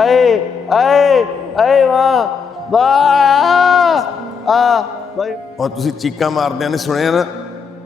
ਆਏ ਆਏ ਆਏ ਵਾਹ ਵਾਹ ਆ ਭਾਈ ਔਰ ਤੁਸੀਂ ਚੀਕਾਂ ਮਾਰਦਿਆਂ ਨੇ ਸੁਣਿਆ ਨਾ,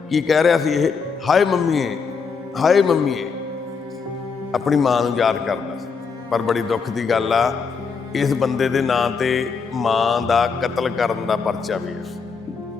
ਕੀ ਕਹਿ ਰਿਹਾ ਸੀ ਇਹ? ਹਾਏ ਮੰਮੀਏ ਹਾਏ ਮੰਮੀਏ ਆਪਣੀ ਮਾਂ ਨੂੰ ਯਾਦ ਕਰਦਾ ਸੀ। ਪਰ ਬੜੀ ਦੁੱਖ ਦੀ ਗੱਲ ਆ, ਇਸ ਬੰਦੇ ਦੇ ਨਾਂ ਤੇ ਮਾਂ ਦਾ ਕਤਲ ਕਰਨ ਦਾ ਪਰਚਾ ਵੀ ਹੈ।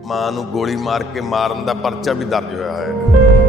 ਮਾਂ ਨੂੰ ਗੋਲੀ ਮਾਰ ਕੇ ਮਾਰਨ ਦਾ ਪਰਚਾ ਵੀ ਦਰਜ ਹੋਇਆ ਹੋਇਆ ਹੈ।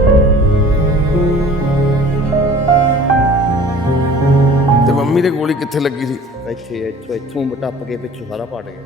ਤੇ ਮੰਮੀ ਦੇ ਗੋਲੀ ਕਿੱਥੇ ਲੱਗੀ ਸੀ? ਇੱਥੇ ਇੱਥੋਂ ਇੱਥੋਂ ਟੱਪ ਕੇ ਪਿੱਛੋਂ ਸਾਰਾ ਪਾਟ ਗਿਆ।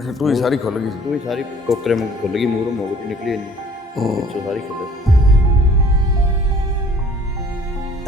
ਅੱਛਾ ਟੂਈ ਸਾਰੀ ਖੁੱਲ ਗਈ ਸੀ? ਤੂੰ ਹੀ ਸਾਰੀ ਕੋਕਰੇ ਵਾਂਗ ਖੁੱਲ ਗਈ ਮੂਹਰੋਂ ਮੋਗ ਚ ਨਿਕਲੀ ਇੰਨੀ। ਪਿੱਛੋਂ ਸਾਰੀ ਖੁੱਲ ਗਈ।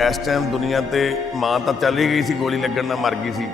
ਇਸ ਟਾਈਮ ਦੁਨੀਆ ਤੇ ਮਾਂ ਤਾਂ ਚਲੀ ਗਈ ਸੀ ਗੋਲੀ ਲੱਗਣ ਨਾਲ ਮਰ ਗਈ ਸੀ।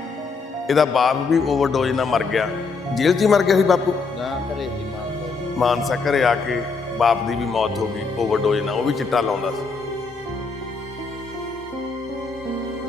ਇਹਦਾ ਬਾਪ ਵੀ ਓਵਰਡੋਜ਼ ਨਾਲ ਮਰ ਗਿਆ। ਜੇਲ੍ਹ 'ਚ ਹੀ ਮਰ ਗਿਆ ਸੀ ਬਾਪੂ? ਨਾ ਕਰੇ ਸੀ ਮਾਂ। ਦਾ ਮਾਨਸਾ ਘਰੇ ਆ ਕੇ ਬਾਪ ਦੀ ਵੀ ਮੌਤ ਹੋ ਗਈ ਓਵਰਡੋਜ਼ ਨਾਲ। ਉਹ ਵੀ ਚਿੱਟਾ ਲਾਉਂਦਾ ਸੀ।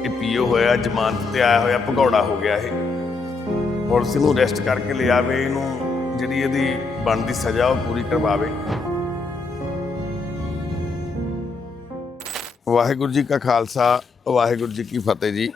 ਇਹ ਪੀਓ ਹੋਇਆ, ਜ਼ਮਾਨਤ ਤੇ ਆਇਆ ਹੋਇਆ, ਭਗੌੜਾ ਹੋ ਗਿਆ ਇਹ। ਪੁਲਿਸ ਨੂੰ ਅਰੈਸਟ ਕਰਕੇ ਲਿਆਵੇ, ਇਹਨੂੰ ਜਿਹੜੀ ਇਹਦੀ ਬਣਦੀ ਸਜ਼ਾ ਉਹ ਪੂਰੀ ਕਰਵਾਵੇ। ਵਾਹਿਗੁਰੂ ਜੀ ਕਾ ਖਾਲਸਾ, ਵਾਹਿਗੁਰੂ ਜੀ ਕੀ ਫਤਿਹ ਜੀ।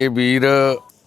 ਇਹ ਵੀਰ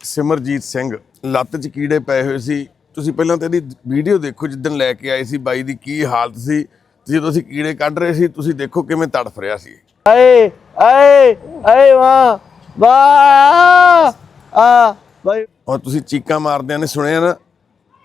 ਸਿਮਰਜੀਤ ਸਿੰਘ, ਲੱਤ 'ਚ ਕੀੜੇ ਪਏ ਹੋਏ ਸੀ। ਤੁਸੀਂ ਪਹਿਲਾਂ ਤਾਂ ਇਹਦੀ ਵੀਡੀਓ ਦੇਖੋ, ਜਿੱਦਣ ਲੈ ਕੇ ਆਏ ਸੀ, ਬਾਈ ਦੀ ਕੀ ਹਾਲਤ ਸੀ। ਜਦੋਂ ਅਸੀਂ ਕੀੜੇ ਕੱਢ ਰਹੇ ਸੀ, ਤੁਸੀਂ ਦੇਖੋ ਕਿਵੇਂ ਤੜਫ ਰਿਹਾ ਸੀ। ਆਏ ਆਏ ਆਏ ਵਾਹ ਵਾਹ ਆ ਭਾਈ ਔਰ ਤੁਸੀਂ ਚੀਕਾਂ ਮਾਰਦਿਆਂ ਨੇ ਸੁਣਿਆ ਨਾ,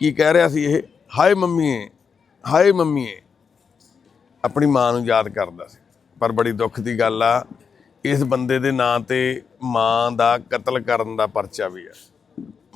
ਕੀ ਕਹਿ ਰਿਹਾ ਸੀ ਇਹ? ਹਾਏ ਮੰਮੀਏ ਹਾਏ ਮੰਮੀਏ ਆਪਣੀ ਮਾਂ ਨੂੰ ਯਾਦ ਕਰਦਾ ਸੀ। ਪਰ ਬੜੀ ਦੁੱਖ ਦੀ ਗੱਲ ਆ, ਇਸ ਬੰਦੇ ਦੇ ਨਾਂ ਤੇ ਮਾਂ ਦਾ ਕਤਲ ਕਰਨ ਦਾ ਪਰਚਾ ਵੀ ਆ।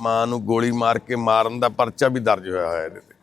ਮਾਂ ਨੂੰ ਗੋਲੀ ਮਾਰ ਕੇ ਮਾਰਨ ਦਾ ਪਰਚਾ ਵੀ ਦਰਜ ਹੋਇਆ ਹੋਇਆ ਇਹਦੇ ਤੇ।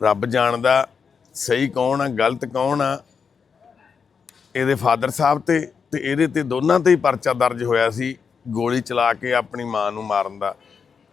ਰੱਬ ਜਾਣਦਾ ਸਹੀ ਕੌਣ ਆ, ਗਲਤ ਕੌਣ ਆ ਇਹਦੇ ਫਾਦਰ ਸਾਹਿਬ ਤੇ ਤੇ ਇਹਦੇ ਤੇ ਦੋਨਾਂ ਤੇ ਹੀ ਪਰਚਾ ਦਰਜ ਹੋਇਆ ਸੀ ਗੋਲੀ ਚਲਾ ਕੇ ਆਪਣੀ ਮਾਂ ਨੂੰ ਮਾਰਨ ਦਾ।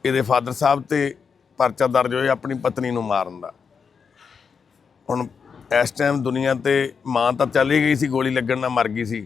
ਇਹਦੇ ਫਾਦਰ ਸਾਹਿਬ ਤੇ ਪਰਚਾ ਦਰਜ ਹੋਇਆ ਆਪਣੀ ਪਤਨੀ ਨੂੰ ਮਾਰਨ ਦਾ। ਹੁਣ ਇਸ ਟਾਈਮ ਦੁਨੀਆ ਤੇ ਮਾਂ ਤਾਂ ਚਲੀ ਗਈ ਸੀ ਗੋਲੀ ਲੱਗਣ ਨਾਲ ਮਰ ਗਈ ਸੀ।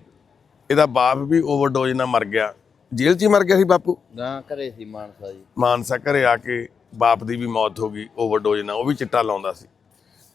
ਇਹਦਾ ਬਾਪ ਵੀ ਓਵਰਡੋਜ਼ ਨਾਲ ਮਰ ਗਿਆ। ਜੇਲ੍ਹ 'ਚ ਹੀ ਮਰ ਗਿਆ ਸੀ ਬਾਪੂ? ਨਾ ਕਰੇ ਸੀ ਮਾਨਸਾ ਜੀ। ਮਾਨਸਾ ਘਰੇ ਆ ਕੇ ਬਾਪ ਦੀ ਵੀ ਮੌਤ ਹੋ ਗਈ ਓਵਰਡੋਜ਼ ਨਾਲ। ਉਹ ਵੀ ਚਿੱਟਾ ਲਾਉਂਦਾ ਸੀ।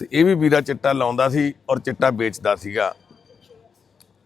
ਤੇ ਇਹ ਵੀ ਵੀਰਾ ਚਿੱਟਾ ਲਾਉਂਦਾ ਸੀ ਔਰ ਚਿੱਟਾ ਵੇਚਦਾ ਸੀਗਾ।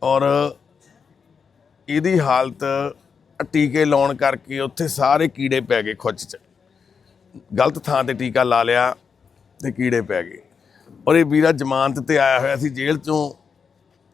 ਔਰ ਇਹਦੀ ਹਾਲਤ ਟੀਕੇ ਲਾਉਣ ਕਰਕੇ ਉੱਥੇ ਸਾਰੇ ਕੀੜੇ ਪੈ ਗਏ ਖੁੱਚ 'ਚ। ਗਲਤ ਥਾਂ ਤੇ ਟੀਕਾ ਲਾ ਲਿਆ ਤੇ ਕੀੜੇ ਪੈ ਗਏ। ਔਰ ਇਹ ਵੀਰਾ ਜ਼ਮਾਨਤ ਤੇ ਆਇਆ ਹੋਇਆ ਸੀ, ਜੇਲ੍ਹ 'ਚੋਂ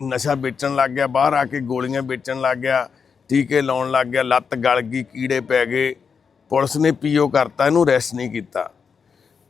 ਨਸ਼ਾ ਵੇਚਣ ਲੱਗ ਗਿਆ, ਬਾਹਰ ਆ ਕੇ ਗੋਲੀਆਂ ਵੇਚਣ ਲੱਗ ਗਿਆ, ਟੀਕੇ ਲਾਉਣ ਲੱਗ ਗਿਆ, ਲੱਤ ਗਲ ਗਈ, ਕੀੜੇ ਪੈ ਗਏ। ਪੁਲਿਸ ਨੇ ਪੀਓ ਕਰਤਾ, ਇਹਨੂੰ ਅਰੈਸਟ ਨਹੀਂ ਕੀਤਾ।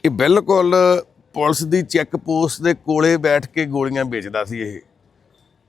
ਇਹ ਬਿਲਕੁਲ ਪੁਲਿਸ ਦੀ ਚੈੱਕ ਪੋਸਟ ਦੇ ਕੋਲੇ ਬੈਠ ਕੇ ਗੋਲੀਆਂ ਵੇਚਦਾ ਸੀ ਇਹ।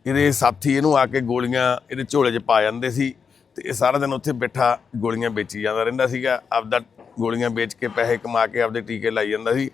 ਇਹਦੇ ਸਾਥੀ ਇਹਨੂੰ ਆ ਕੇ ਗੋਲੀਆਂ ਇਹਦੇ ਝੋਲੇ 'ਚ ਪਾ ਜਾਂਦੇ ਸੀ ਤੇ ਇਹ ਸਾਰਾ ਦਿਨ ਉੱਥੇ ਬੈਠਾ ਗੋਲੀਆਂ ਵੇਚੀ ਜਾਂਦਾ ਰਹਿੰਦਾ ਸੀਗਾ। ਆਪਦਾ ਗੋਲੀਆਂ ਵੇਚ ਕੇ ਪੈਸੇ ਕਮਾ ਕੇ ਆਪਦੇ ਟੀਕੇ ਲਾਈ ਜਾਂਦਾ ਸੀ।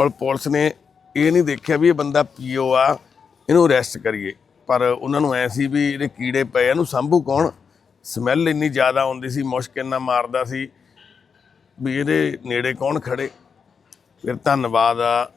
ਔਰ ਪੁਲਿਸ ਨੇ ਇਹ ਨਹੀਂ ਦੇਖਿਆ ਵੀ ਇਹ ਬੰਦਾ ਪੀਓ ਆ, ਇਹਨੂੰ ਅਰੈਸਟ ਕਰੀਏ। ਪਰ ਉਹਨਾਂ ਨੂੰ ਐ ਸੀ ਵੀ ਇਹਦੇ ਕੀੜੇ ਪਏ ਇਹਨੂੰ ਸੰਭੂ ਕੌਣ? ਸਮੈਲ ਇੰਨੀ ਜ਼ਿਆਦਾ ਆਉਂਦੀ ਸੀ, ਮੁਸ਼ਕ ਇੰਨਾ ਮਾਰਦਾ ਸੀ ਵੀ ਇਹਦੇ ਨੇੜੇ ਕੌਣ ਖੜੇ? ਫਿਰ ਧੰਨਵਾਦ ਆ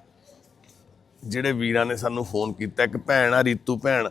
ਜਿਹੜੇ ਵੀਰਾਂ ਨੇ ਸਾਨੂੰ ਫੋਨ ਕੀਤਾ। ਇੱਕ ਭੈਣ ਆ, ਰੀਤੂ ਭੈਣ।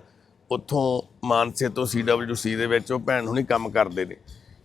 ਉੱਥੋਂ ਮਾਨਸੇ ਤੋਂ ਸੀਡਬਲਯੂਸੀ ਦੇ ਵਿੱਚ ਉਹ ਭੈਣ ਹੁਣੀ ਕੰਮ ਕਰਦੇ ਨੇ।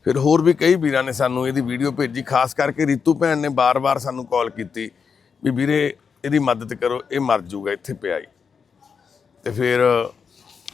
ਫਿਰ ਹੋਰ ਵੀ ਕਈ ਵੀਰਾਂ ਨੇ ਸਾਨੂੰ ਇਹਦੀ ਵੀਡੀਓ ਭੇਜੀ, ਖਾਸ ਕਰਕੇ ਰੀਤੂ ਭੈਣ ਨੇ ਬਾਰ-ਬਾਰ ਸਾਨੂੰ ਕਾਲ ਕੀਤੀ ਵੀ ਵੀਰੇ ਇਹਦੀ ਮਦਦ ਕਰੋ, ਇਹ ਮਰ ਜਾਊਗਾ ਇੱਥੇ ਪਿਆ ਹੀ ਤੇ ਫਿਰ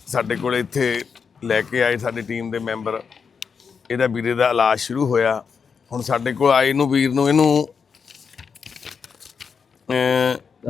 ਸਾਡੇ ਕੋਲ ਇੱਥੇ ਲੈ ਕੇ ਆਏ ਸਾਡੀ ਟੀਮ ਦੇ ਮੈਂਬਰ। ਇਹਦਾ ਵੀਰੇ ਦਾ ਇਲਾਜ ਸ਼ੁਰੂ ਹੋਇਆ। ਹੁਣ ਸਾਡੇ ਕੋਲ ਆਏ ਨੂੰ ਵੀਰ ਨੂੰ ਇਹਨੂੰ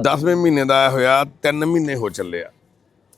10ਵੇਂ ਮਹੀਨੇ ਦਾ ਹੋਇਆ 3 ਮਹੀਨੇ ਹੋ ਚੱਲਿਆ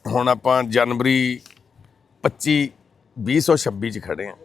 ਹੁਣ ਆਪਾਂ ਜਨਵਰੀ 25 2026 ਚ ਖੜੇ ਆ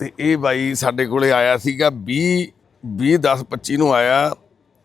ਤੇ ਇਹ ਬਾਈ ਸਾਡੇ ਕੋਲੇ ਆਇਆ ਸੀਗਾ 20 20 10 25 ਨੂੰ ਆਇਆ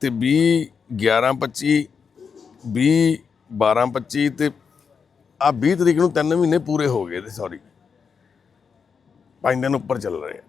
ਤੇ 20 11 25 20 12 25 ਤੇ ਆ 20 ਤਰੀਕ ਨੂੰ 3 ਮਹੀਨੇ ਪੂਰੇ ਹੋ ਗਏ ਤੇ ਸੌਰੀ ਪੰਜ ਦਿਨ ਉੱਪਰ ਚੱਲ ਰਹੇ ਆ।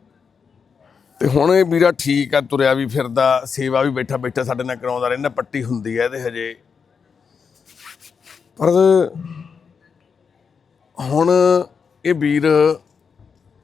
ਤੇ ਹੁਣ ਇਹ ਵੀਰਾ ਠੀਕ ਆ, ਤੁਰਿਆ ਵੀ ਫਿਰਦਾ, ਸੇਵਾ ਵੀ ਬੈਠਾ ਬੈਠਾ ਸਾਡੇ ਨਾਲ ਕਰਾਉਂਦਾ ਰਹਿੰਦਾ, ਪੱਟੀ ਹੁੰਦੀ ਹੈ ਇਹਦੇ ਹਜੇ। ਪਰ ਹੁਣ ਇਹ ਵੀਰ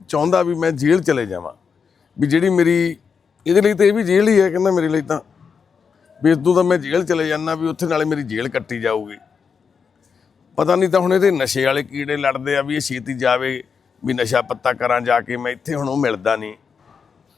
ਚਾਹੁੰਦਾ ਵੀ ਮੈਂ ਜੇਲ੍ਹ ਚਲੇ ਜਾਵਾਂ, ਵੀ ਜਿਹੜੀ ਮੇਰੀ, ਇਹਦੇ ਲਈ ਤਾਂ ਇਹ ਵੀ ਜੇਲ੍ਹ ਹੀ ਹੈ ਕਹਿੰਦਾ ਮੇਰੇ ਲਈ ਤਾਂ। ਵੀ ਇਦੋਂ ਤਾਂ ਮੈਂ ਜੇਲ੍ਹ ਚਲੇ ਜਾਣਾ ਵੀ ਉੱਥੇ ਨਾਲੇ ਮੇਰੀ ਜੇਲ੍ਹ ਕੱਟੀ ਜਾਊਗੀ। ਪਤਾ ਨਹੀਂ ਤਾਂ ਹੁਣ ਇਹਦੇ ਨਸ਼ੇ ਵਾਲੇ ਕੀੜੇ ਲੜਦੇ ਆ ਵੀ ਇਹ ਛੇਤੀ ਜਾਵੇ, ਵੀ ਨਸ਼ਾ ਪੱਤਾ ਕਰਾਂ ਜਾ ਕੇ, ਮੈਂ ਇੱਥੇ ਹੁਣ ਉਹ ਮਿਲਦਾ ਨਹੀਂ।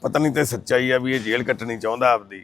ਪਤਾ ਨਹੀਂ ਤੇ ਸੱਚਾਈ ਆ ਵੀ ਇਹ ਜੇਲ੍ਹ ਕੱਟਣੀ ਚਾਹੁੰਦਾ ਆਪਦੀ।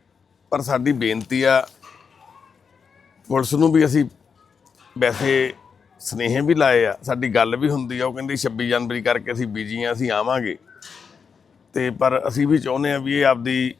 ਪਰ ਸਾਡੀ ਬੇਨਤੀ ਆ, ਪੁਲਿਸ ਨੂੰ ਵੀ ਅਸੀਂ ਵੈਸੇ ਸਨੇਹ ਵੀ ਲਾਏ ਆ, ਸਾਡੀ ਗੱਲ ਵੀ ਹੁੰਦੀ ਆ, ਉਹ ਕਹਿੰਦੀ 26 ਜਨਵਰੀ ਕਰਕੇ ਅਸੀਂ ਬਿਜ਼ੀ ਆ, ਅਸੀਂ ਆਵਾਂਗੇ। ਤੇ ਪਰ ਅਸੀਂ ਵੀ ਚਾਹੁੰਦੇ ਆ ਵੀ ਇਹ ਆਪਦੀ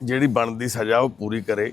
ਜਿਹੜੀ ਬਣਦੀ ਸਜ਼ਾ ਉਹ ਪੂਰੀ ਕਰੇ,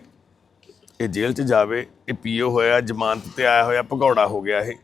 ਇਹ ਜੇਲ੍ਹ 'ਚ ਜਾਵੇ, ਇਹ ਪੀਓ ਹੋਇਆ, ਜ਼ਮਾਨਤ ਤੇ ਆਇਆ ਹੋਇਆ, ਭਗੌੜਾ ਹੋ ਗਿਆ ਇਹ।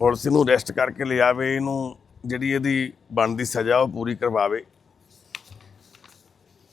ਪੁਲਿਸ ਨੂੰ ਅਰੈਸਟ ਕਰਕੇ ਲਿਆਵੇ ਇਹਨੂੰ ਜਿਹੜੀ ਇਹਦੀ ਬਣਦੀ ਸਜ਼ਾ ਉਹ ਪੂਰੀ ਕਰਵਾਵੇ।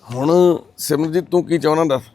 ਹੁਣ ਸਿਮਰਜੀਤ, ਤੂੰ ਕੀ ਚਾਹੁੰਦਾ ਦੱਸ?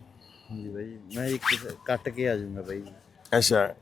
ਹਾਂਜੀ ਬਾਈ, ਮੈਂ ਇੱਕ ਕੱਟ ਕੇ ਆ ਜਾਊਂਗਾ ਬਾਈ। ਅੱਛਾ।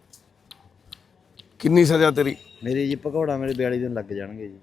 ਕਿੰਨੀ ਸਜ਼ਾ ਤੇਰੀ? ਮੇਰੇ ਜੀ ਪਕੌੜਾ ਮੇਰੇ 42 ਦਿਨ ਲੱਗ ਜਾਣਗੇ ਜੀ।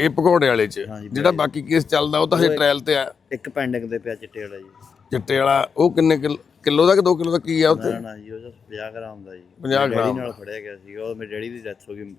ਇਹ ਭਗੌੜੇ ਵਾਲੇ 'ਚ? ਹਾਂਜੀ, ਜਿਹੜਾ ਬਾਕੀ ਕੇਸ ਚੱਲਦਾ ਉਹ ਤਾਂ ਹਜੇ ਟ੍ਰਾਇਲ ਤੇ ਆ। ਇੱਕ ਪੈਂਡਿੰਗ ਦੇ ਪਿਆ ਚਿੱਟੇ ਵਾਲਾ ਜੀ। ਚਿੱਟੇ ਵਾਲਾ ਉਹ ਕਿੰਨੇ ਕਿਲ- ਕਿਲੋ ਦਾ ਕਿ 2 ਕਿਲੋ ਦਾ ਕੀ ਆ ਉਹ ਤੇ ਨਾ ਨਾ ਜੀ ਉਹ ਤਾਂ 50 ਗ੍ਰਾਮ ਦਾ ਜੀ। 50 ਮੇਰੇ ਗ੍ਰਾਮ। ਨਾਲ ਫੜਿਆ ਗਿਆ ਸੀ ਉਹ ਮੇਰੇ ਡੈਡੀ ਦੀ ਡੈਥ ਹੋ ਗਈ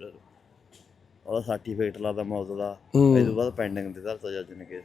ਉਹਦਾ ਸਰਟੀਫਿਕੇਟ ਲਾਦਾ ਮੌਤ ਦਾ। ਹੂੰ। ਇਸ ਤੋਂ ਬਾਅਦ ਪੈਂਡਿੰਗ ਤੇ ਧਰਤਾ ਜੱਜ ਨੇ ਕੇਸ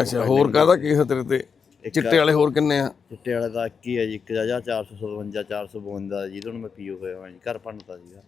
ਅੱਛਾ ਹੋਰ ਕਾਹਦਾ ਕੇਸ ਆ ਤੇਰੇ ਤੇ? ਚਿੱਟੇ ਵਾਲੇ ਹੋਰ ਕਿੰਨੇ ਆ? ਚਿੱਟੇ ਵਾਲੇ ਦਾ ਕੀ ਹੈ ਜੀ 1457 452 ਜਿਹਦੇ ਨੂੰ ਮੈਂ ਪੀਓ ਹੋਇਆ ਹਾਂ ਜੀ ਘਰ ਭੰਨਤਾ ਸੀਗਾ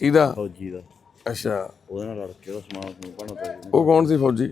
ਇਹਦਾ ਫੌਜੀ ਦਾ। ਅੱਛਾ। ਉਹਦੇ ਨਾਲ ਲੜ ਕੇ ਉਹਦਾ ਸਮਾਨ ਸਮੂਨ ਭੰਨਤਾ ਸੀ ਉਹ ਕੌਣ ਸੀ ਫੌਜੀ?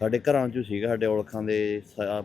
ਸਾਡੇ ਘਰਾਂ ਚੋਂ ਸੀਗਾ ਸਾਡੇ ਔਲਖਾਂ ਦੇ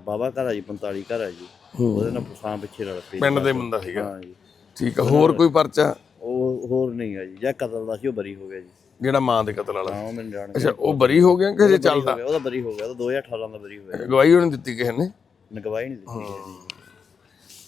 ਬਾਬਾ ਘਰ ਆ ਜੀ 45 ਘਰ ਆ ਜੀ। ਉਹਦੇ ਨਾਲ ਪਸਾਂ ਪਿੱਛੇ ਲੜ ਪਈ। ਪਿੰਡ ਦੇ ਬੰਦਾ ਸੀਗਾ। ਹਾਂ ਜੀ। ਠੀਕ ਆ ਹੋਰ ਕੋਈ ਪਰਚਾ? ਉਹ ਹੋਰ ਨਹੀਂ ਆ ਜੀ ਜਾਂ ਕਤਲ ਦਾ ਸੀ ਉਹ ਬਰੀ ਹੋ ਗਿਆ ਜੀ। ਜਿਹੜਾ ਮਾਂ ਦੇ ਕਤਲ ਵਾਲਾ। ਹਾਂ ਉਹ ਅੱਛਾ ਉਹ ਬਰੀ ਹੋ ਗਿਆ ਕਿ ਹਜੇ ਚੱਲਦਾ? ਉਹਦਾ ਬਰੀ ਹੋ ਗਿਆ ਉਹਦਾ 2018 ਦਾ ਬਰੀ ਹੋਇਆ। ਗਵਾਹੀ ਉਹਨੇ ਦਿੱਤੀ ਕਿਸੇ ਨੇ? ਨਗਵਾਈ ਨਹੀਂ ਦਿੱਤੀ।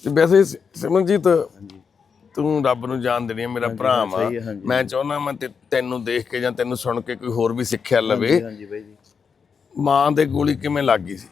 ਤੇ ਵੈਸੇ ਸ- ਸਿਮਰਨਜੀਤ ਤੂੰ ਰੱਬ ਨੂੰ ਜਾਣ ਦੇਣੀ ਹੈ ਮੇਰਾ ਭਰਾ ਵਾ। ਸਹੀ ਹੈ, ਹਾਂਜੀ। ਮੈਂ ਚਾਹੁੰਦਾ ਮੈਂ ਤੇ- ਤੈਨੂੰ ਦੇਖ ਕੇ ਜਾਂ ਤੈਨੂੰ ਸੁਣ ਕੇ ਕੋਈ ਹੋਰ ਵੀ ਸਿੱਖਿਆ ਲਵੇ। ਹਾਂਜੀ ਬਾਈ ਜੀ। ਮਾਂ ਦੇ ਗੋਲੀ ਕਿਵੇਂ ਲੱਗ ਗਈ ਸੀ?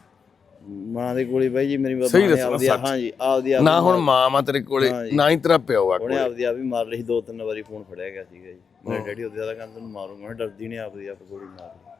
ਮਾਂ ਦੇ ਕੋਲੇ ਬਾਈ ਜੀ ਮੇਰੀ ਸਹੀ ਨੇ ਦੱਸਣਾ ਆਪਦੀ ਸੱਚ। ਹਾਂਜੀ ਆਪਦੀ ਆਪ ਨਾ ਹੁਣ ਮਾਂ ਮਾ ਤੇਰੇ ਕੋਲੇ ਨਾ ਹੀ ਤੇਰਾ ਪਿਓ ਆ ਉਹਨੇ ਕੋਲੇ। ਆਪਦੀ ਆਪ ਹੀ ਮਾਰ ਲਈ ਸੀ ਦੋ ਤਿੰਨ ਵਾਰੀ ਫੋਨ ਫੜਿਆ ਗਿਆ ਸੀਗਾ ਜੀ। ਮੇਰੇ ਡੈਡੀ ਉਹਦੇ ਦਾ ਕਹਿੰਦਾ ਤੈਨੂੰ ਮਾਰੂੰਗਾ ਡਰਦੀ ਨਹੀਂ ਆਪਦੀ ਆਪ ਗੋਲੀ ਮਾਰ ਲਈ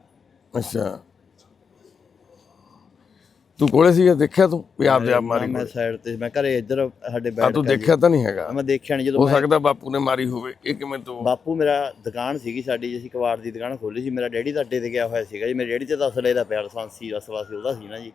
ਅੱਛਾ। ਤੂੰ ਕੋਲੇ ਸੀਗਾ ਦੇਖਿਆ ਤੂੰ? ਵੀ ਆਪ ਮਾਰੀ ਮੈਂ ਸਾਈਡ ਤੇ ਮੈਂ ਘਰੇ ਇੱਧਰ ਸਾਡੇ ਬੈਠ ਤੂੰ ਦੇਖਿਆ ਤਾਂ ਨਹੀਂ ਹੈਗਾ। ਮੈਂ ਦੇਖਿਆ ਨਹੀਂ ਜਦੋਂ ਹੋ ਸਕਦਾ ਬਾਪੂ ਨੇ ਮਾਰੀ ਹੋਵੇ। ਇਹ ਕਿਵੇਂ ਤੂੰ ਬਾਪੂ ਮੇਰਾ ਦੁਕਾਨ ਸੀਗੀ ਸਾਡੀ ਅਸੀਂ ਕਵਾੜ ਦੀ ਦੁਕਾਨ ਖੋਲੀ ਸੀ। ਮੇਰਾ ਡੈਡੀ ਤਾਂ ਅੱਡੇ ਤੇ ਗਿਆ ਹੋਇਆ ਸੀਗਾ ਜੀ। ਮੇਰੇ ਡੈਡੀ ਤੇ ਤਾਂ ਅਸਲੇ ਦਾ ਪਿਆ ਲਾਇਸੈਂਸੀ ਅਸਲਾ ਸੀ ਉਹਦਾ ਸੀ ਨਾ ਜੀ।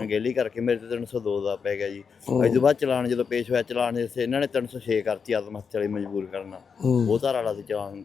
ਅੰਗੇਲੀ ਕਰਕੇ ਮੇਰੇ ਤੇ 302 ਦਾ ਪੈ ਗਿਆ ਜੀ। ਅੱਜ ਤੋਂ ਬਾਅਦ ਚਲਾਨ ਜਦੋਂ ਪੇਸ਼ ਹੋਇਆ ਚਲਾਨ ਇਸ ਇਹਨਾਂ ਨੇ 306 ਕਰਤੀ ਆਤਮ ਹੱਤਿਆ ਲਈ ਮਜਬੂਰ ਕਰਨਾ। ਉਹ ਧਾਰਾ ਵਾਲਾ ਸੀ ਚਲਾਨ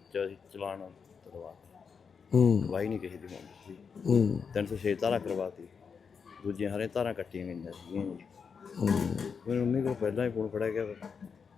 ਚਲਾਨ ਕਰਵਾ ਹੂੰ। ਵਾਈ ਨਹੀਂ ਕਿਸੇ ਦੀ ਮੰਗੀ ਸੀ ਹੂੰ 306 ਧਾਰਾ ਕਰਵਾਤੀ। ਦੂਜੀਆਂ ਹਰੇ ਧਾਰਾਂ ਕੱਟੀਆਂ ਗਈਆਂ ਸੀਗੀਆਂ ਜੀ। ਮੇਰੀ ਮੰਮੀ ਕੋਲ ਪਹਿਲਾਂ ਹੀ ਫੋਨ ਫੜਿਆ ਗਿਆ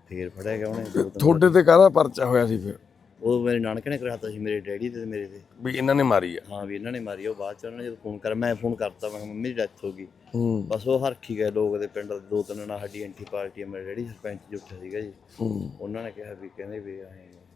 ਫੇਰ। ਫੜਿਆ ਗਿਆ ਉਹਨੇ। ਦੋ ਤਿੰਨ ਤੁਹਾਡੇ ਤੇ ਕਾਹਦਾ ਪਰਚਾ ਹੋਇਆ ਸੀ ਫਿਰ? ਉਹ ਮੇਰੇ ਨਾਨਕੇ ਨੇ ਕਰਾਤਾ ਸੀ ਮੇਰੇ ਡੈਡੀ ਤੇ ਮੇਰੇ ਤੇ। ਵੀ ਇਹਨਾਂ ਨੇ ਮਾਰੀ ਆ? ਹਾਂ ਵੀ ਇਹਨਾਂ ਨੇ ਮਾਰੀ ਉਹ ਬਾਅਦ ਚ ਉਹਨਾਂ ਨੇ ਜਦੋਂ ਫੋਨ ਕਰ ਮੈਂ ਫੋਨ ਕਰਤਾ ਮੈਂ ਕਿਹਾ ਮੰਮੀ ਦੀ ਡੈਥ ਹੋ ਗਈ। ਹੂੰ। ਬਸ ਉਹ ਹਰਖੀ ਗਏ ਲੋਕ ਦੇ ਪਿੰਡ ਦੇ ਦੋ ਤਿੰਨ ਨਾਲ ਸਾਡੀ ਐਂਟੀ ਪਾਰਟੀ ਆ, ਮੇਰੇ ਡੈਡੀ ਸਰਪੰਚ ਜੁੱਠਾ ਸੀਗਾ ਜੀ। ਹੂੰ। ਉਹਨਾਂ ਨੇ ਕਿਹਾ ਵੀ ਕਹਿੰਦੇ ਵੀ ਐਂ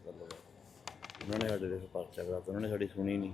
ਗੱਲ। ਉਹਨਾਂ ਨੇ ਸਾਡੇ ਦੇ ਪਰਚਾ ਕਰਾਤਾ ਉਹਨਾਂ ਨੇ ਸਾਡੀ ਸੁਣੀ ਨਹੀਂ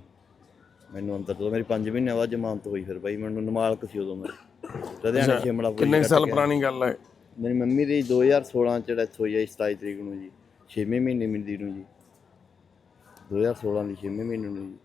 ਮੈਨੂੰ ਅੰਦਰ ਤੋਂ ਮੇਰੀ 5 ਮਹੀਨੇ ਬਾਅਦ ਜ਼ਮਾਨਤ ਹੋਈ ਫਿਰ ਬਾਈ ਮੈਨੂੰ ਨਮਾਲਕ ਸੀ ਉਦੋਂ ਮੈਂ ਲੁਧਿਆਣੇ ਸ਼ਿਮਲਾ ਪੁਲਿਸ ਕਿੰਨੇ ਕੁ ਸਾਲ ਪੁਰਾਣੀ ਗੱਲ ਹੈ? ਮੇਰੀ ਮੰਮੀ ਦੀ 2016 ਚ ਡੈਥ ਹੋਈ ਹੈ 27 ਤਰੀਕ ਨੂੰ ਜੀ 6ਵੇਂ ਮਹੀਨੇ ਮਿਲਦੀ ਨੂੰ ਜੀ। 2016 ਦੀ 6ਵੇਂ ਮਹੀਨੇ ਨੂੰ ਜੀ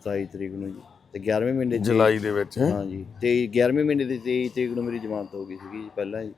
27 ਤਰੀਕ ਨੂੰ ਜੀ ਤੇ 11ਵੇਂ ਮਹੀਨੇ ਜੁਲਾਈ ਦੇ ਵਿੱਚ ਹੈਂ? ਹਾਂ ਜੀ ਤੇ 11ਵੇਂ ਮਹੀਨੇ ਦੀ 23 ਤਰੀਕ ਨੂੰ ਮੇਰੀ ਜ਼ਮਾਨਤ ਹੋ ਗਈ ਸੀਗੀ ਜੀ ਪਹਿਲਾਂ ਜੀ।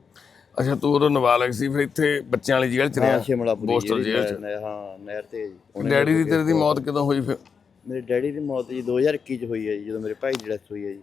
ਅੱਛਾ ਤੂੰ ਉਦੋਂ ਨਾਬਾਲਗ ਸੀ ਫਿਰ ਇੱਥੇ ਬੱਚਿਆਂ ਵਾਲੀ ਜੇਲ੍ਹ ਚ ਹਾਂ ਰਿਹਾ? ਸ਼ਿਮਲਾ ਪੁਲਿਸ ਬੋਸਟਲ ਜੇਲ੍ਹ ਚ? ਨਹਿਰ- ਹਾਂ ਨਹਿਰ ਤੇ ਜੀ ਉਹਨੇ ਡੈਡੀ ਦੀ ਤੇਰੇ ਦੀ ਮੌਤ ਕਦੋਂ ਹੋਈ ਫਿਰ? ਮੇਰੇ ਡੈਡੀ ਦੀ ਮੌਤ ਜੀ 2021 ਚ ਹੋਈ ਹੈ ਜੀ ਜਦੋਂ ਮੇਰੇ ਭਾਈ ਦੀ ਡੈਥ ਹੋਈ ਹੈ ਜੀ।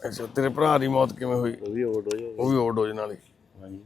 ਅੱਛਾ ਤੇਰੇ ਭਰਾ ਦੀ ਮੌਤ ਕਿਵੇਂ ਹੋਈ? ਉਹ ਵੀ ਓਵਰਡੋਜ਼ ਹੋ ਉਹ ਵੀ ਓਵਰਡੋਜ਼ ਨਾਲ ਹੀ ਗਿਆ ਹਾਂ ਜੀ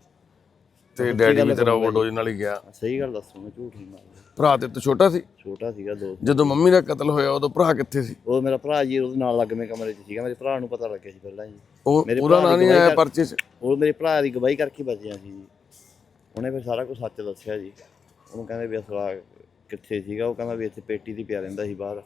ਤੇ ਡੈਡੀ ਵੀ ਤੇਰਾ ਓਵਰਡੋਜ਼ ਨਾਲ ਹੀ ਗਿਆ? ਸਹੀ ਗੱਲ ਦੱਸੋ ਮੈਂ ਝੂਠ ਨਹੀਂ ਮਾਰਦਾ। ਭਰਾ ਤੇ ਤੂੰ ਛੋਟਾ ਸੀ? ਛੋਟਾ ਸੀਗਾ ਦੋ ਜਦੋਂ ਮੰਮੀ ਦਾ ਕਤਲ ਹੋਇਆ ਉਦੋਂ ਭਰਾ ਕਿੱਥੇ ਸੀ? ਉਹ ਮੇਰਾ ਭਰਾ ਜੀ ਉਹਦੇ ਨਾਲ ਲੱਗਵੇਂ ਕਮਰੇ 'ਚ ਸੀਗਾ ਮੇਰੇ ਭਰਾ ਨੂੰ ਪਤਾ ਲੱਗਿਆ ਸੀ ਪਹਿਲਾਂ ਜੀ। ਉਹ ਮੇਰੇ ਉਹਦਾ ਭਰਾ ਨਾਂ ਦੀ ਨਹੀਂ ਆਇਆ ਗਵਾਹੀ ਪਰਚੇ 'ਚ? ਉਹ ਮੇਰੇ ਭਰਾ ਦੀ ਗਵਾਹੀ ਕਰਕੇ ਬਚਿਆ ਸੀ ਜੀ। ਉਹਨੇ ਫਿਰ ਸਾਰਾ ਕੁਝ ਸੱਚ ਦੱਸਿਆ ਜੀ। ਉਹਨੂੰ ਕਹਿੰਦੇ ਵੀ ਅਸਲਾ ਕਿੱਥੇ ਸੀਗਾ ਉਹ ਕਹਿੰਦਾ ਵੀ ਇੱਥੇ ਪੇਟੀ ਦੀ ਪਿਆ ਰਹਿੰਦਾ ਸੀ ਬਾਹਰ।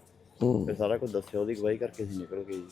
ਫਿਰ ਸਾਰਾ ਕੁਝ ਦੱਸਿਆ ਉਹਦੀ ਗਵਾਹੀ ਕਰਕੇ ਅਸੀਂ ਨਿਕਲ ਗਏ ਜੀ।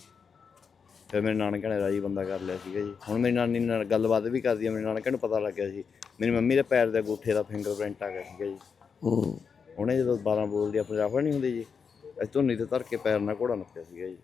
ਫਿਰ ਮੇਰੇ ਨਾਨਕਿਆਂ ਨੇ ਰਾਜੀ ਬੰਦਾ ਕਰ ਲਿਆ ਸੀਗਾ ਜੀ। ਹੁਣ ਮੇਰੀ ਨਾਨੀ ਨਾਲ ਗੱਲਬਾਤ ਵੀ ਕਰਦੀ ਆ ਮੇਰੇ ਨਾਨਕਿਆਂ ਨੂੰ ਪਤਾ ਲੱਗਿਆ ਸੀ। ਮੇਰੀ ਮੰਮੀ ਦੇ ਪੈਰ ਦੇ ਅੰਗੂਠੇ ਦਾ ਫਿੰਗਰਪ੍ਰਿੰਟ ਆ ਗਿਆ ਸੀਗਾ ਜੀ। ਹੂੰ। ਉਹਨੇ ਜਦੋਂ 12 ਬੋਲਦੀ ਆਪਣੀ ਰਾਫੜ ਨਹੀਂ ਹੁੰਦੀ ਜੀ। ਇਸ ਧੁੰਨੀ ਤੇ ਧਰ ਕੇ ਪੈਰ ਨਾਲ ਘੋੜਾ ਨੱਪਿਆ ਸੀਗਾ ਜੀ।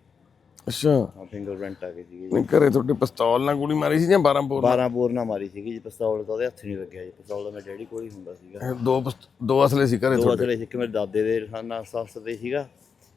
ਅੱਛਾ। ਹਾਂ ਫਿੰਗਰਪ੍ਰਿੰਟ ਆ ਗਏ ਸੀਗੇ ਜੀ। ਨਹੀਂ ਘਰੇ ਤੁਹਾਡੇ ਪਿਸਤੌਲ ਨਾਲ ਗੋਲੀ ਮਾਰੀ ਸੀ ਜਾਂ 12 ਬੋਰ 12 ਬੋਰ ਨਾ ਮਾਰੀ ਸੀਗੀ ਜੀ। ਪਿਸਤੌਲ ਤਾਂ ਉਹਦੇ ਹੱਥ ਨਹੀਂ ਲੱਗਿਆ ਜੀ। ਪਿਸਤੌਲ ਤਾਂ ਮੇਰੇ ਡੈਡੀ ਕੋਲ ਹੀ ਹੁੰਦਾ ਸੀਗਾ। ਇਹ ਦੋ ਪਿਸਤ- ਦੋ ਅਸਲੇ ਸੀ ਘਰੇ ਦੋ ਤੁਹਾਡੇ? ਅਸਲੇ ਸੀ। ਇੱਕ ਮੇਰੇ ਦਾਦੇ ਦੇ ਖਾਨਾ ਸੱਸ ਦੇ ਸੀਗਾ।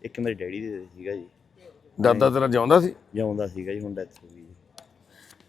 ਇੱਕ ਮੇਰੇ ਡੈਡੀ ਦੇ ਸੀਗਾ ਜੀ। ਦਾਦਾ ਤੇਰਾ ਜਿਉਂਦਾ ਸੀ? ਜਿਉਂਦਾ ਸੀਗਾ ਜੀ ਹੁਣ ਡੈਥ ਹੋ ਗਈ ਜੀ।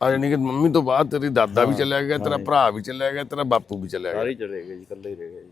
ਆ ਜਾਨੀ ਕਿ ਮੰਮੀ ਤੋਂ ਬਾਅਦ ਤੇਰੀ ਦਾਦਾ ਵੀ ਚਲਿਆ ਗਿਆ ਤੇਰਾ ਭਰਾ ਵੀ ਚਲਿਆ ਗਿਆ ਤੇਰਾ ਬਾਪੂ ਵੀ ਚਲਿਆ ਗਿਆ। ਸਾਰੇ ਚਲੇ ਗਏ ਜੀ ਇਕੱਲੇ ਹੀ ਰਹਿ ਜੀ।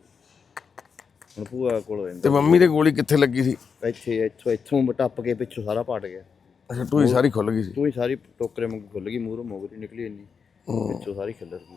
ਹੁਣ ਭੂਆ ਕੋਲ ਹੋ ਤੇ ਮੰਮੀ ਦੇ ਗੋਲੀ ਕਿੱਥੇ ਲੱਗੀ ਸੀ? ਇੱਥੇ ਇੱਥੋਂ ਇੱਥੋਂ ਟੱਪ ਕੇ ਪਿੱਛੋਂ ਸਾਰਾ ਪਾਟ ਗਿਆ। ਅੱਛਾ ਟੂਈ ਸਾਰੀ ਖੁੱਲ ਗਈ ਸੀ? ਤੂੰ ਹੀ ਸਾਰੀ ਟੋਕਰੇ ਵਾਂਗੂ ਖੁੱਲ ਗਈ ਮੂਹਰੋਂ ਮੋਗਰੀ ਨਿਕਲੀ ਇੰਨੀ। ਪਿੱਛੋਂ ਸਾਰੀ ਖਿੱਲਰ ਗਈ।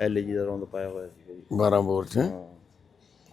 ਐਲਜੀ ਦਾ ਰੌਂਦ ਪਾਇਆ ਹੋਇਆ ਸੀਗਾ ਜੀ। 12 ਬੋਰ 'ਚ? ਹਾਂ।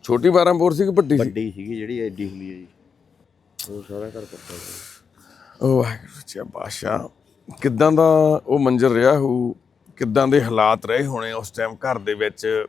ਛੋਟੀ 12 ਬੋਰ ਸੀ ਕਿ ਵੱਡੀ ਸੀ? ਵੱਡੀ ਸੀਗੀ ਜਿਹੜੀ ਐਡੀ ਹੁੰਦੀ ਹੈ ਜੀ। ਉਹ ਸਾਰਾ ਘਰ ਪੱਟਾ ਉਹ ਵਾਹਿਗੁਰੂ ਜੀ ਬਾਦਸ਼ਾਹ ਕਿੱਦਾਂ ਦਾ ਉਹ ਮੰਜ਼ਰ ਰਿਹਾ ਹੋ? ਕਿੱਦਾਂ ਦੇ ਹਾਲਾਤ ਰਹੇ ਹੋਣੇ ਉਸ ਟਾਈਮ ਘਰ ਦੇ ਵਿੱਚ?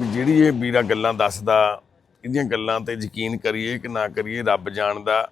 ਵੀ ਜਿਹੜੀ ਇਹ ਵੀਰਾ ਗੱਲਾਂ ਦੱਸਦਾ, ਇਹਦੀਆਂ ਗੱਲਾਂ ਤੇ ਯਕੀਨ ਕਰੀਏ ਕਿ ਨਾ ਕਰੀਏ, ਰੱਬ ਜਾਣਦਾ।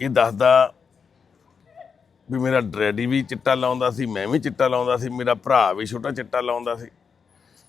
ਇਹ ਦੱਸਦਾ ਵੀ ਮੇਰਾ ਡੈਡੀ ਵੀ ਚਿੱਟਾ ਲਾਉਂਦਾ ਸੀ, ਮੈਂ ਵੀ ਚਿੱਟਾ ਲਾਉਂਦਾ ਸੀ, ਮੇਰਾ ਭਰਾ ਵੀ ਛੋਟਾ ਚਿੱਟਾ ਲਾਉਂਦਾ ਸੀ।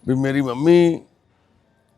ਵੀ ਮੇਰੀ ਮੰਮੀ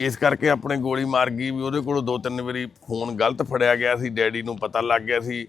ਇਸ ਕਰਕੇ ਆਪਣੇ ਗੋਲੀ ਮਾਰ ਗਈ ਵੀ ਉਹਦੇ ਕੋਲੋਂ ਦੋ ਤਿੰਨ ਵਾਰੀ ਫੋਨ ਗਲਤ ਫੜਿਆ ਗਿਆ ਸੀ, ਡੈਡੀ ਨੂੰ ਪਤਾ ਲੱਗ ਗਿਆ ਸੀ,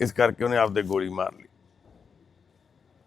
ਇਸ ਕਰਕੇ ਉਹਨੇ ਆਪਦੇ ਗੋਲੀ ਮਾਰ ਲਈ।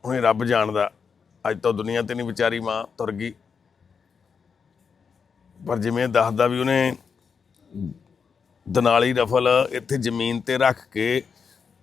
ਉਹਨੇ ਰੱਬ ਜਾਣਦਾ, ਅੱਜ ਤਾਂ ਦੁਨੀਆ ਤੇ ਨਹੀਂ ਵਿਚਾਰੀ ਮਾਂ ਤੁਰ ਗਈ। ਪਰ ਜਿਵੇਂ ਦੱਸਦਾ ਵੀ ਉਹਨੇ ਦਨਾਲੀ ਰਫਲ ਇੱਥੇ ਜ਼ਮੀਨ ਤੇ ਰੱਖ ਕੇ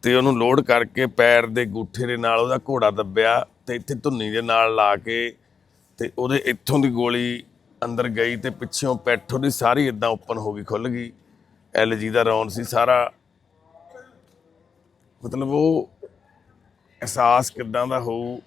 ਤੇ ਉਹਨੂੰ ਲੋਡ ਕਰਕੇ ਪੈਰ ਦੇ ਗੂਠੇ ਦੇ ਨਾਲ ਉਹਦਾ ਘੋੜਾ ਦੱਬਿਆ ਤੇ ਇੱਥੇ ਧੁੰਨੀ ਦੇ ਨਾਲ ਲਾ ਕੇ ਤੇ ਉਹਦੇ ਇੱਥੋਂ ਦੀ ਗੋਲੀ ਅੰਦਰ ਗਈ ਤੇ ਪਿੱਛੋਂ ਪੈਠੋ ਉਹਦੀ ਸਾਰੀ ਇਦਾਂ ਓਪਨ ਹੋ ਗਈ ਖੁੱਲ ਗਈ। ਐਲਜੀ ਦਾ ਰੌਣ ਸੀ ਸਾਰਾ। ਮਤਲਬ ਉਹ ਅਹਿਸਾਸ ਕਿਦਾਂ ਦਾ ਹੋਊ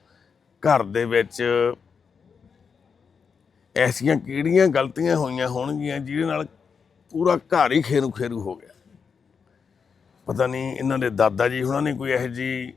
ਘਰ ਦੇ ਵਿੱਚ? ਐਸੀਆਂ ਕਿਹੜੀਆਂ ਗਲਤੀਆਂ ਹੋਈਆਂ ਹੋਣਗੀਆਂ ਜਿਹਦੇ ਨਾਲ ਪੂਰਾ ਘਰ ਹੀ ਖੇਰੂ ਖੇਰੂ ਹੋ ਗਿਆ? ਪਤਾ ਨਹੀਂ ਇਹਨਾਂ ਦੇ ਦਾਦਾ ਜੀ ਉਹਨਾਂ ਨੇ ਕੋਈ ਇਹੋ ਜੀ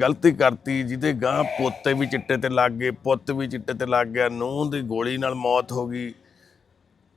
ਗਲਤੀ ਕਰਤੀ, ਜਿਹਦੇ ਗਾਂ ਪੋਤੇ ਵੀ ਚਿੱਟੇ ਤੇ ਲੱਗ ਗਏ, ਪੁੱਤ ਵੀ ਚਿੱਟੇ ਤੇ ਲੱਗ ਗਿਆ, ਨੂੰਹ ਦੀ ਗੋਲੀ ਨਾਲ ਮੌਤ ਹੋ ਗਈ।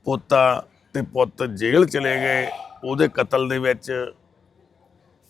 ਪੋਤਾ ਤੇ ਪੁੱਤ ਜੇਲ੍ਹ ਚਲੇ ਗਏ, ਉਹਦੇ ਕਤਲ ਦੇ ਵਿੱਚ।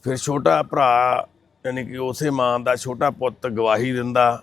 ਫਿਰ ਛੋਟਾ ਭਰਾ, ਯਾਨੀ ਕਿ ਉਸੇ ਮਾਂ ਦਾ ਛੋਟਾ ਪੁੱਤ ਗਵਾਹੀ ਦਿੰਦਾ,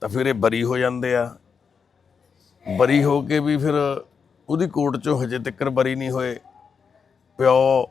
ਤਾਂ ਫਿਰ ਇਹ ਬਰੀ ਹੋ ਜਾਂਦੇ ਆ। ਬਰੀ ਹੋ ਕੇ ਵੀ ਫਿਰ ਉਹਦੀ ਕੋਰਟ ਚੋਂ ਹਜੇ ਤੱਕ ਬਰੀ ਨਹੀਂ ਹੋਏ। ਪਿਓ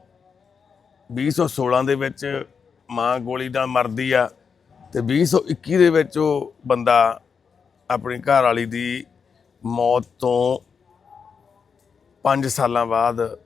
2016 ਦੇ ਵਿੱਚ ਮਾਂ ਗੋਲੀ ਨਾਲ ਮਰਦੀ ਆ ਤੇ 2021 ਦੇ ਵਿੱਚ ਉਹ ਬੰਦਾ ਆਪਣੀ ਘਰ ਵਾਲੀ ਦੀ ਮੌਤ ਤੋਂ 5 ਸਾਲਾਂ ਬਾਅਦ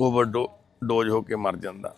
ਓਵਰਡੋ ਡੋਜ਼ ਹੋ ਕੇ ਮਰ ਜਾਂਦਾ।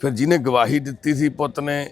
ਫਿਰ ਜਿਹਨੇ ਗਵਾਹੀ ਦਿੱਤੀ ਸੀ ਪੁੱਤ ਨੇ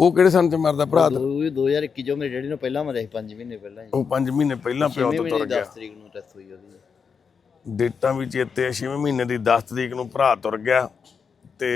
ਉਹ ਕਿਹੜੇ ਸੰਨ ਚ ਮਰਦਾ ਭਰਾ? ਦਾ? ਉਹ ਵੀ 2021 ਚੋਂ ਮੇਰੇ ਡੈਡੀ ਨੂੰ ਪਹਿਲਾਂ ਮਰਿਆ ਸੀ 5 ਮਹੀਨੇ ਪਹਿਲਾਂ ਹੀ। ਉਹ 5 ਮਹੀਨੇ ਪਹਿਲਾਂ ਪਿਓ ਤੋਂ ਤੁਰ ਗਿਆ। 10 ਤਰੀਕ ਨੂੰ ਡੈਥ ਹੋਈ ਉਹਦੀ। ਡੇਟਾਂ ਵੀ ਚੇਤੇ 6ਵੇਂ ਮਹੀਨੇ ਦੀ 10 ਤਰੀਕ ਨੂੰ ਭਰਾ ਤੁਰ ਗਿਆ। ਤੇ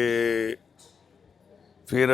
ਫਿਰ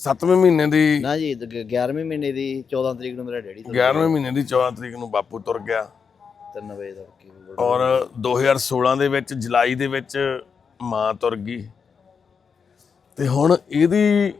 7ਵੇਂ ਮਹੀਨੇ ਦੀ ਨਾ ਜੀ 11ਵੇਂ ਮਹੀਨੇ ਦੀ 14 ਤਰੀਕ ਨੂੰ ਮੇਰਾ ਡੈਡੀ ਤੋਂ 11ਵੇਂ ਮਹੀਨੇ ਦੀ 14 ਤਰੀਕ ਨੂੰ ਬਾਪੂ ਤੁਰ ਗਿਆ। 3 ਵਜੇ ਤੜਕੇ ਔਰ 2016 ਦੇ ਵਿੱਚ ਜੁਲਾਈ ਦੇ ਵਿੱਚ ਮਾਂ ਤੁਰ ਗਈ। ਤੇ ਹੁਣ ਇਹਦੀ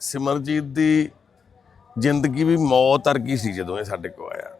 ਸਿਮਰਜੀਤ ਦੀ ਜ਼ਿੰਦਗੀ ਵੀ ਮੌਤ ਵਰਗੀ ਸੀ ਜਦੋਂ ਇਹ ਸਾਡੇ ਕੋਲ ਆਇਆ।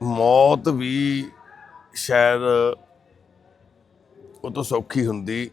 ਮੌਤ ਵੀ ਸ਼ਾਇਦ ਉਹ ਤੋਂ ਸੌਖੀ ਹੁੰਦੀ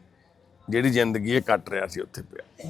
ਜਿਹੜੀ ਜ਼ਿੰਦਗੀ ਇਹ ਕੱਟ ਰਿਹਾ ਸੀ ਉੱਥੇ ਪਿਆ।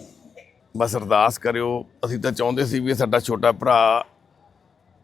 ਬਸ ਅਰਦਾਸ ਕਰਿਓ, ਅਸੀਂ ਤਾਂ ਚਾਹੁੰਦੇ ਸੀ ਵੀ ਸਾਡਾ ਛੋਟਾ ਭਰਾ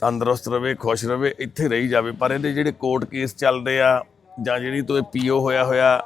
ਤੰਦਰੁਸਤ ਰਵੇ, ਖੁਸ਼ ਰਵੇ, ਇੱਥੇ ਰਹੀ ਜਾਵੇ, ਪਰ ਇਹਦੇ ਜਿਹੜੇ ਕੋਰਟ ਕੇਸ ਚੱਲਦੇ ਆ ਜਾਂ ਜਿਹੜੀ ਤੋਂ ਇਹ ਪੀਓ ਹੋਇਆ ਹੋਇਆ,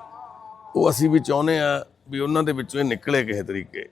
ਉਹ ਅਸੀਂ ਵੀ ਚਾਹੁੰਦੇ ਆ ਵੀ ਉਹਨਾਂ ਦੇ ਵਿੱਚੋਂ ਇਹ ਨਿਕਲੇ ਕਿਸੇ ਤਰੀਕੇ।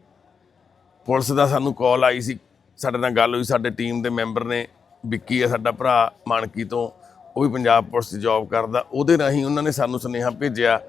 ਪੁਲਿਸ ਦਾ ਸਾਨੂੰ ਕਾਲ ਆਈ ਸੀ, ਸਾਡੇ ਨਾਲ ਗੱਲ ਹੋਈ, ਸਾਡੇ ਟੀਮ ਦੇ ਮੈਂਬਰ ਨੇ, ਵਿੱਕੀ ਆ ਸਾਡਾ ਭਰਾ ਮਾਨਕੀ ਤੋਂ, ਉਹ ਵੀ ਪੰਜਾਬ ਪੁਲਿਸ 'ਚ ਜੌਬ ਕਰਦਾ, ਉਹਦੇ ਰਾਹੀਂ ਉਹਨਾਂ ਨੇ ਸਾਨੂੰ ਸੁਨੇਹਾ ਭੇਜਿਆ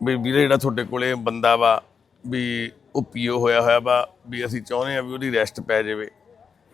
ਵੀ ਵੀਰੇ ਜਿਹੜਾ ਤੁਹਾਡੇ ਕੋਲੇ ਬੰਦਾ ਵਾ, ਵੀ ਉਹ ਪੀਓ ਹੋਇਆ ਹੋਇਆ ਵਾ, ਵੀ ਅਸੀਂ ਚਾਹੁੰਦੇ ਆ ਵੀ ਉਹਦੀ ਰੈਸਟ ਪੈ ਜਾਵੇ।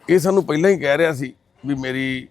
ਇਹ ਸਾਨੂੰ ਪਹਿਲਾਂ ਹੀ ਕਹਿ ਰਿਹਾ ਸੀ ਵੀ ਮੇਰੀ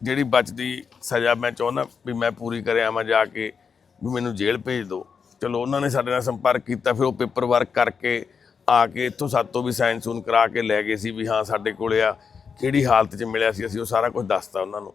ਜਿਹੜੀ ਬਚਦੀ ਸਜ਼ਾ ਮੈਂ ਚਾਹੁੰਦਾ ਵੀ ਮੈਂ ਪੂਰੀ ਕਰਿਆ ਆਵਾਂ ਜਾ ਕੇ, ਵੀ ਮੈਨੂੰ ਜੇਲ੍ਹ ਭੇਜ ਦਿਓ। ਚਲੋ, ਉਹਨਾਂ ਨੇ ਸਾਡੇ ਨਾਲ ਸੰਪਰਕ ਕੀਤਾ, ਫਿਰ ਉਹ ਪੇਪਰ ਵਰਕ ਕਰਕੇ ਆ ਕੇ ਇੱਥੋਂ ਸਾਤੋਂ ਵੀ ਸਾਈਨ ਸੂਨ ਕਰਾ ਕੇ ਲੈ ਗਏ ਸੀ ਵੀ ਹਾਂ, ਸਾਡੇ ਕੋਲੇ ਆ, ਕਿਹੜੀ ਹਾਲਤ 'ਚ ਮਿਲਿਆ ਸੀ ਅਸੀਂ, ਉਹ ਸਾਰਾ ਕੁਝ ਦੱਸਤਾ ਉਹਨਾਂ ਨੂੰ।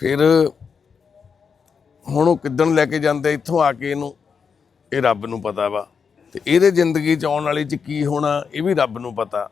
ਫਿਰ ਹੁਣ ਉਹ ਕਿੱਦਣ ਲੈ ਕੇ ਜਾਂਦੇ, ਇੱਥੋਂ ਆ ਕੇ ਇਹਨੂੰ ਇਹ ਰੱਬ ਨੂੰ ਪਤਾ ਵਾ। ਤੇ ਇਹਦੇ ਜ਼ਿੰਦਗੀ 'ਚ ਆਉਣ ਵਾਲੀ 'ਚ ਕੀ ਹੋਣਾ ਇਹ ਵੀ ਰੱਬ ਨੂੰ ਪਤਾ।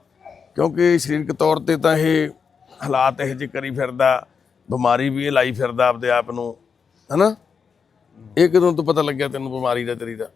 ਕਿਉਂਕਿ ਸਰੀਰਕ ਤੌਰ ਤੇ ਤਾਂ ਇਹ ਹਾਲਾਤ ਇਹ ਜਿਹੇ ਕਰੀ ਫਿਰਦਾ ਬਿਮਾਰੀ ਵੀ ਇਹ ਲਾਈ ਫਿਰਦਾ ਆਪਦੇ ਆਪ ਨੂੰ। ਹਨਾ? ਇਹ ਕਦੋਂ ਤੋਂ ਪਤਾ ਲੱਗਿਆ ਤੈਨੂੰ ਬਿਮਾਰੀ ਦਾ ਤੇਰੀ ਦਾ?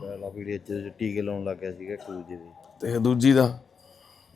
ਪਹਿਲਾ ਵੀਡੀਓ ਚ ਟੀਕੇ ਲਾਉਣ ਲੱਗ ਗਿਆ ਸੀਗਾ ਦੇ। ਤੇ ਦੂਜੀ ਦਾ?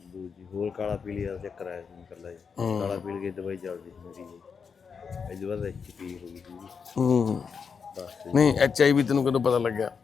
ਦੂਜੀ ਹੋਰ ਕਾਲਾ ਪੀਲੀ ਦਾ ਚੱਕਰ ਆਇਆ ਸੀ ਕੱਲਾ ਜੀ। ਕਾਲਾ ਪੀਲੀ ਦੀ ਦਵਾਈ ਚੱਲਦੀ ਸੀ ਮੇਰੀ। ਜੀ ਇਹ ਦੁਬਾਰਾ ਐਚਪੀ ਹੋ ਗਈ ਸੀ। ਹੂੰ। ਨਹੀਂ ਐਚ ਆਈ ਵੀ ਤੈਨੂੰ ਕਦੋਂ ਪਤਾ ਲੱਗਿਆ?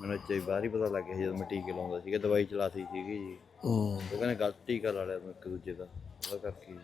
ਮੈਨੂੰ ਐਚਆਈ ਬਾਹਰ ਹੀ ਪਤਾ ਲੱਗ ਗਿਆ ਸੀ ਜਦੋਂ ਮੈਂ ਟੀਕੇ ਲਾਉਂਦਾ ਸੀਗਾ ਦਵਾਈ ਚਲਾਤੀ ਸੀਗੀ ਜੀ। ਹੂੰ। ਉਹ ਕਹਿੰਦੇ ਗਲਤ ਟੀਕਾ ਲਾ ਲਿਆ ਮੈਂ ਇੱਕ ਦੂਜੇ ਦਾ ਉਹਦਾ ਕਰਕੇ।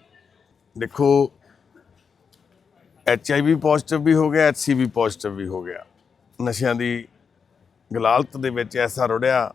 ਦੇਖੋ ਐਚ ਆਈ ਵੀ ਪੋਜ਼ਿਟਿਵ ਵੀ ਹੋ ਗਿਆ ਐਚ ਸੀ ਵੀ ਪੋਜ਼ਿਟਿਵ ਵੀ ਹੋ ਗਿਆ। ਨਸ਼ਿਆਂ ਦੀ ਗਲਾਲਤ ਦੇ ਵਿੱਚ ਐਸਾ ਰੁੜਿਆ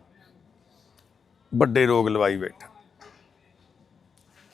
ਵੱਡੇ ਰੋਗ ਲਵਾਈ ਬੈਠਾ।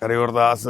ਕਰੇ ਅਰਦਾਸ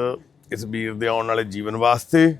ਇਸ ਵੀਰ ਦੇ ਆਉਣ ਵਾਲੇ ਜੀਵਨ ਵਾਸਤੇ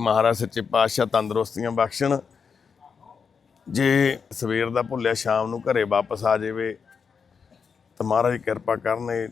ਮਹਾਰਾਜ ਸੱਚੇ ਪਾਤਸ਼ਾਹ ਤੰਦਰੁਸਤੀਆਂ ਬਖਸ਼ਣ। ਜੇ ਸਵੇਰ ਦਾ ਭੁੱਲਿਆ, ਸ਼ਾਮ ਨੂੰ ਘਰੇ ਵਾਪਸ ਆ ਜਾਵੇ, ਤਾਂ ਮਹਾਰਾਜ ਕਿਰਪਾ ਕਰਨੇ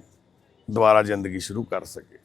ਦੁਬਾਰਾ ਜ਼ਿੰਦਗੀ ਸ਼ੁਰੂ ਕਰ ਸਕੇ।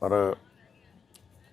ਪਰ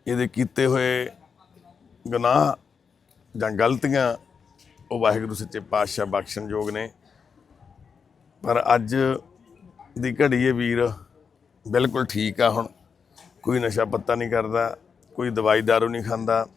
ਇਹਦੇ ਕੀਤੇ ਹੋਏ ਗੁਨਾਹ ਜਾਂ ਗਲਤੀਆਂ, ਉਹ ਵਾਹਿਗੁਰੂ ਸੱਚੇ ਪਾਤਸ਼ਾਹ ਬਖਸ਼ਣਯੋਗ ਨੇ। ਪਰ ਅੱਜ ਦੀ ਘੜੀ ਇਹ ਵੀਰ ਬਿਲਕੁਲ ਠੀਕ ਆ ਹੁਣ। ਕੋਈ ਨਸ਼ਾ ਪੱਤਾ ਨਹੀਂ ਕਰਦਾ, ਕੋਈ ਦਵਾਈ ਦਾਰੂ ਨਹੀਂ ਖਾਂਦਾ।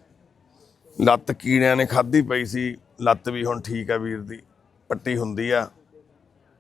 ਲੱਤ ਕੀੜਿਆਂ ਨੇ ਖਾਧੀ ਪਈ ਸੀ। ਲੱਤ ਵੀ ਹੁਣ ਠੀਕ ਆ ਵੀਰ ਦੀ, ਪੱਟੀ ਹੁੰਦੀ ਆ।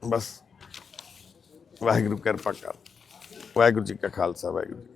ਬਸ ਵਾਹਿਗੁਰੂ ਕਿਰਪਾ ਕਰ। ਵਾਹਿਗੁਰੂ ਜੀ ਕਾ ਖਾਲਸਾ, ਵਾਹਿਗੁਰੂ ਜੀ